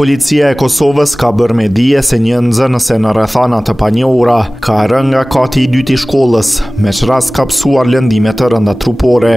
Policia e Kosovës ka bërë me dije se një nxënëse në rrethana të panjohura ka rënë nga kati i dytë i shkollës, me ç'rast ka pësuar lëndime të rënda trupore.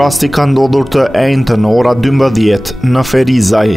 Rasti ka ndodhur të enjtë në ora 12 në Ferizaj.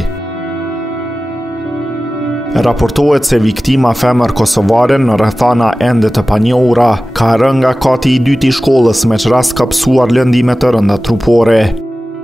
Raportohet se viktima femër kosovare në rrethana ende të panjohura ka rënë nga kati i dytë i shkollës me ç'rast ka pësuar lëndime të rënda trupore.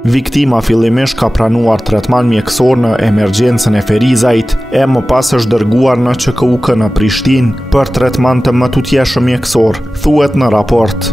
Viktima fillimisht ka pranuar tretman mjekësor në emergjencën e Ferizajt, e më pas është dërguar në QKUK në Prishtinë, për tretman të mëtutjeshëm mjekësor, thuhet në raport.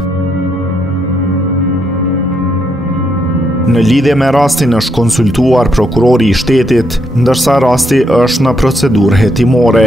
Në lidhje me rastin është konsultuar prokurori i shtetit, ndërsa rasti është në procedurë hetimore.